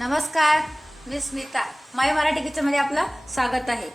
नमस्कार मी स्मिता. माय मराठी किचनमध्ये आपलं स्वागत आहे.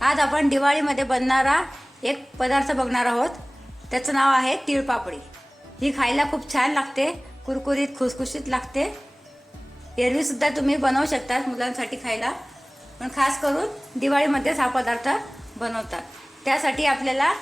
आज आपण दिवाळीमध्ये बनणारा एक पदार्थ बघणार आहोत. त्याचं नाव आहे तिळपापडी. ही खायला खूप छान लागते कुरकुरीत खुसखुशीत लागते. एरवीसुद्धा तुम्ही बनवू शकतात मुलांसाठी खायला. पण खास करून दिवाळीमध्येच हा पदार्थ बनवतात. त्यासाठी आपल्याला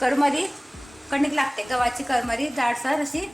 करमरी कणिक लागते. गव्हाची करमरी जाडसर अशी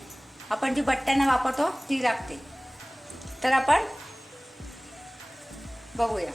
आपण जी बट्ट्यानं वापरतो ती लागते. तर आपण बघूया.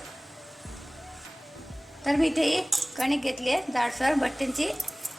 तर मी इथे ही कणिक घेतली आहे जाडसर बट्ट्यांची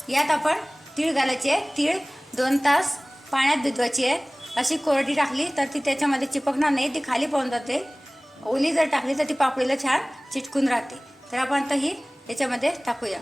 यात आपण तीळ घालायची आहे. तीळ दोन तास पाण्यात भिजवायची आहे. अशी कोरडी टाकली तर ती त्याच्यामध्ये चिपकणार नाही ती खाली पळून जाते. ओली जर टाकली तर ती पापडीला छान चिटकून राहते. तर आपण आता ही याच्यामध्ये टाकूया.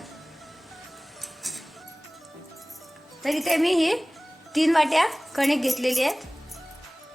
तर इथे मी ही तीन वाट्या कणिक घेतलेली आहेत.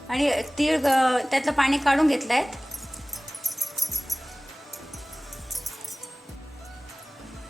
आणि तीळ त्यातलं पाणी काढून घेतलं आहे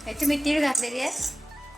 याची मी तीळ घातलेली आहे.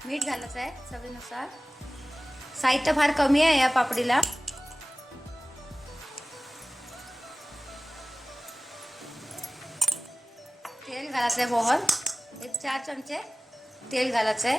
मीठ घालायचं आहे चवीनुसार. साहित्य फार कमी आहे या पापडीला. तेल घालायचं आहे बोहर एक चार चमचे तेल घालायचं आहे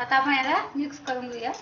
आता आपण याला मिक्स करून घेऊया.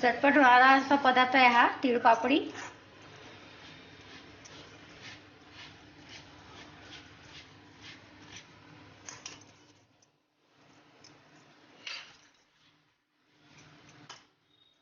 झटपट होणारा असा पदार्थ आहे हा तीळ पापडी.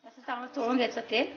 असं चांगलं चोळून घ्यायचं तेल.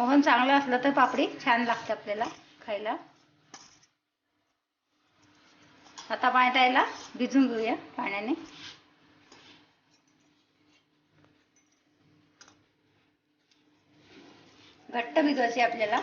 मोहन चांगलं असलं तर पापडी छान लागते आपल्याला खायला. आता पाण्यात यायला भिजून घेऊया पाण्याने. घट्ट भिजवायची आपल्याला.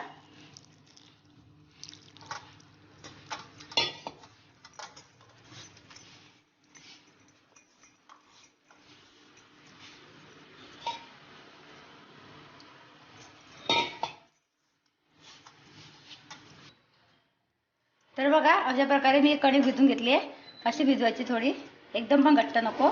तर बघा अशा प्रकारे मी कणी भिजून घेतली आहे. अशी भिजवायची थोडी. एकदम पण घट्ट नको.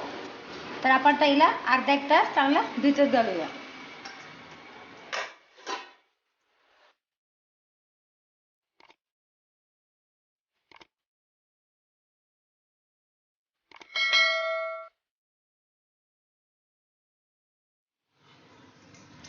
तर आपण ताईला अर्धा एक तास चांगला भिजत घालूया.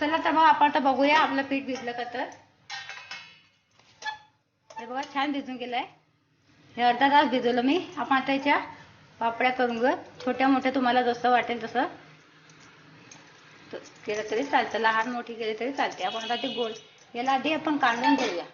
चला तर मग आपण आता बघूया आपलं पीठ भिजलं का तर. हे बघा छान भिजून गेलंय. हे अर्धा तास भिजवलं मी. आपण आता याच्या पापड्या करून घेऊ. छोट्या मोठ्या तुम्हाला जसं वाटेल तसं. केलं तरी चालतं. लहान मोठी केली तरी चालते. आपण आता ते गोल याला आधी आपण कांदून घेऊया.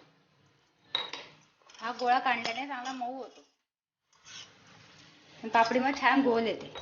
हा गोळा काढल्याने चांगला मऊ होतो. पापडीमध्ये पापडी मग छान गोल येते.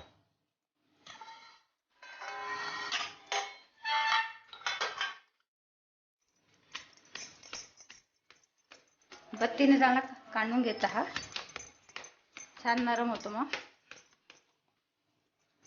बत्तीने चांगला काढून घेत हा. छान नरम होतो मग.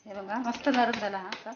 हे बघा मस्त नरम झाला हा असा.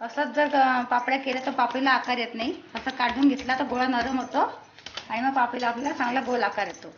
असंच जर पापड्या केल्या तर पापडीला आकार येत नाही. असं काढून घेतला तर गोळा नरम होतो. आणि मग पापडीला आपल्याला चांगला गोल आकार येतो.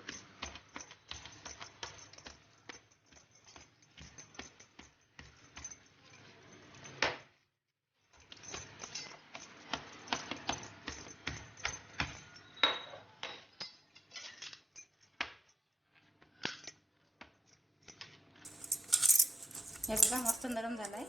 हे बघा मस्त नरम झालाय.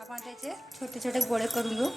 आपण त्याचे छोटे छोटे गोळे करून घेऊ.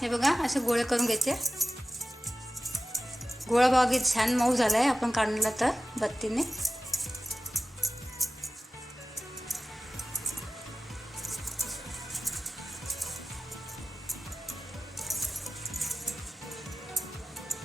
हे बघा असे गोळे करून घ्यायचे. गोळा बागे छान मऊ झालाय आपण काढला तर बत्तीने.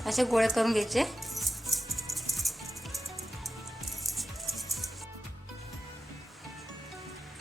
असे गोळे करून घ्यायचे.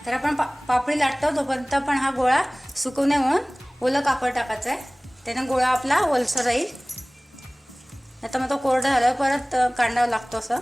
तर आपण पा पापडी लाटतो तोपर्यंत पण हा गोळा सुकू नये म्हणून ओलं कापड टाकायचं आहे. त्याने गोळा आपला ओलसर राहील. आता मग तो कोरडा झाल्यावर परत अ, काढावा लागतो असं.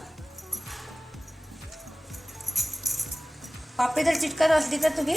पापडी जर चिटकत असली तर तुम्ही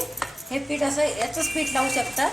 हे पीठ असं याचंच पीठ लावू शकता.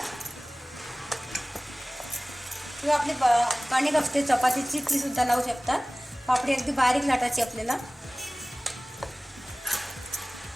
किंवा आपली ब- कणिक असते चपातीची ती सुद्धा लावू शकतात पापडी अगदी बारीक लाटायची आपल्याला.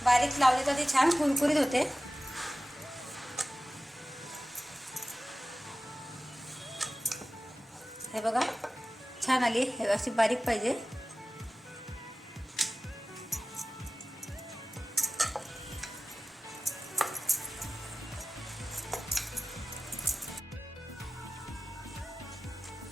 बारीक लावली तर ती छान कुरकुरीत होते. हे बघा छान आली. हे अशी बारीक पाहिजे.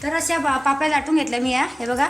तर अशा बा पापड्या लाटून घेतल्या मी या हे बघा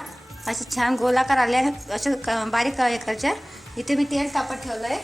असे छान गोलाकार आले आहेत असे बारीक हे करायच्या इथे मी तेल तापत ठेवलं आहे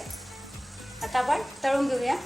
आता आपण तळून घेऊया.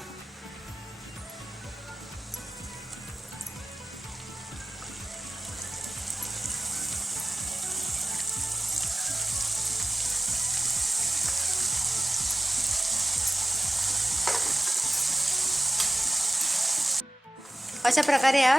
अशा प्रकारे या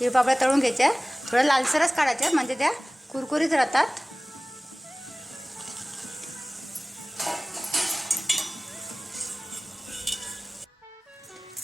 तिळपापड्या तळून घ्यायच्या थोडं लालसरच काढायच्या म्हणजे त्या कुरकुरीत राहतात.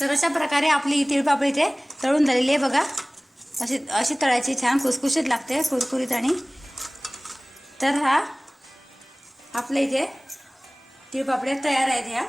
तर अशा प्रकारे आपली तिळपापडी इथे तळून झालेली आहे बघा. अशी अशी तळायची छान कुसकुशीत लागते कुरकुरीत आणि. तर हा आपल्या इथे तिळपापड्या तयार आहेत ह्या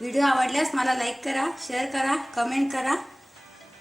व्हिडिओ आवडल्यास मला लाईक करा शेअर करा कमेंट करा.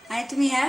आणि तुम्ही ह्या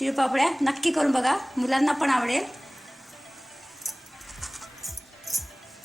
तिळपापड्या नक्की करून बघा. मुलांना पण आवडेल.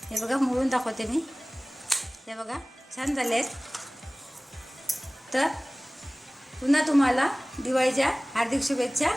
हे बघा मोडून दाखवते मी. हे बघा छान झाले आहेत तर पुन्हा तुम्हाला दिवाळीच्या हार्दिक शुभेच्छा.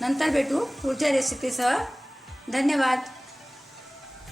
नंतर भेटू पुढच्या रेसिपीसह धन्यवाद.